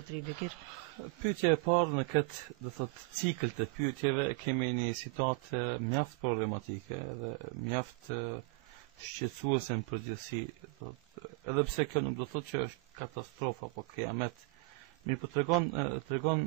Zotri Bekir. Pyetja e parë në këtë, do thotë, cikël të pyetjeve kemi një situatë mjaft problematike dhe mjaft shqetësuese në përgjithësi, do thotë, edhe pse kjo nuk do thotë që është katastrofa apo kiamet. Mirëpo tregon tregon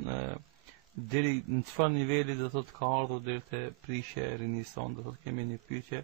deri në çfarë niveli do thotë ka ardhur deri te prishja e rinisë sonë, do thotë kemi një pyetje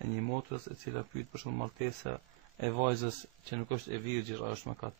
e një motre e cila pyet për shumë martesa, martesa e vajzës që nuk është e virgjër a është mëkat.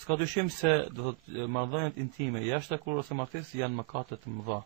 S'ka dyshim se do thotë marrëdhëniet intime jashtë kurorës së martesës janë mëkate të mëdha.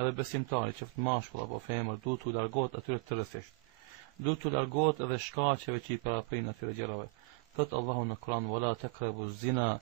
Edhe besimtari, qoftë mashkull apo femër, duhet t'u largohet atyre tërësisht. Duhet t'u largohet edhe shkaqeve që i paraprijnë atyre gjërave. Thotë Allahu në Kur'an: "Wala taqrabu zina",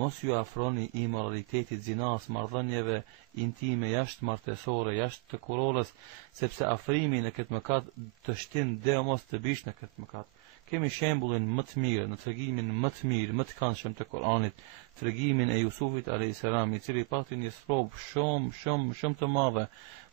mos iu afroni imoralitetit zinas, marrëdhënieve intime jashtë martesore, jashtë të kurorës, sepse afrimi në këtë mëkat të shtin domosdo të bish në këtë mëkat. Kemi shembullin më të mirë në tregimin më të mirë, më të këndshëm të Kur'anit, tregimin e Jusufit alayhis salam, i cili pati një sprovë shumë, shumë, shumë të madhe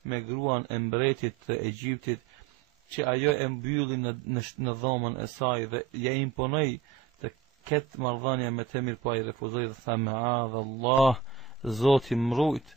me gruan e mbretit të Egjiptit, që ajo e mbylli në në, në dhomën e saj dhe ia imponoi të Ketë marrëdhënie me të mirëpo ai refuzoi dhe tha meadhallah, Zoti m'rujt,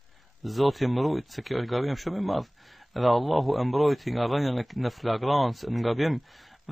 Zoti m'rujt, se kjo është gabim shumë i madh, dhe Allahu e mbrojti nga rënia në flagrancë në gabim,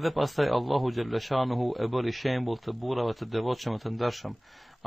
dhe pastaj Allahu xhelle shanuhu e bëri shembull të burrave të devotshëm e të ndershëm,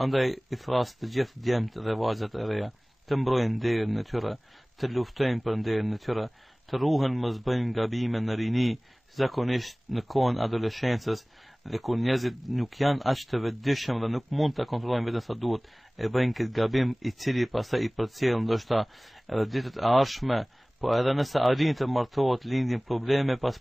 andaj i thrras të gjithë djemtë dhe vajzat e reja. të mbrojnë nderin e tyre, të luftojnë për nderin e tyre, të ruhen mos bëjnë gabime në rini, zakonisht në kohën e adoleshencës dhe kur njerëzit nuk janë aq të vetëdijshëm dhe nuk mund ta kontrollojnë veten sa duhet, e bëjnë këtë gabim i cili pastaj i përcjell ndoshta edhe ditët e ardhshme, po edhe nëse arrin të martohet lindin probleme pas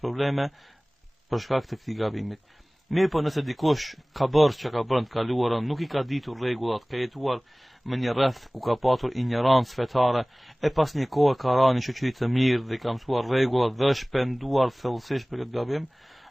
probleme për shkak të këtij gabimit. Mirëpo nëse dikush ka bërë çka ka bërë në të kaluarën, nuk i ka ditur rregullat, ka jetuar në një rreth ku ka patur injorancë fetare, e pas një kohe ka ra n'një shoqëri të mirë dhe i ka mësuar rregullat dhe është penduar thellësisht për këtë gabim,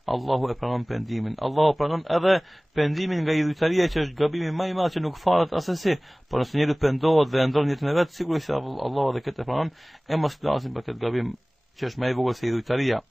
Allahu e pranon pendimin. Allahu pranon edhe pendimin nga idhujtaria që është gabimi më i madh që nuk falet asesi, por nëse njeriu pendohet dhe e ndron jetën e vet, sigurisht se Allahu edhe këtë e pranon, e mos flasim për këtë gabim që është më i vogël se idhujtaria.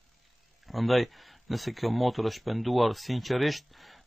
Andaj, nëse kjo motër është penduar sinqerisht,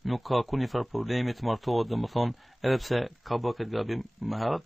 nuk ka kurrnjëfarë problemi të martohet domethënë, edhe pse ka bë këtë gabim më herët,